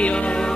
feel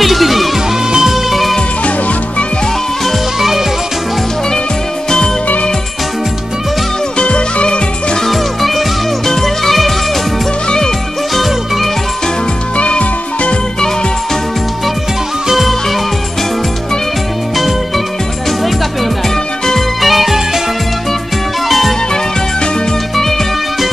Bilibili.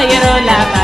caballero la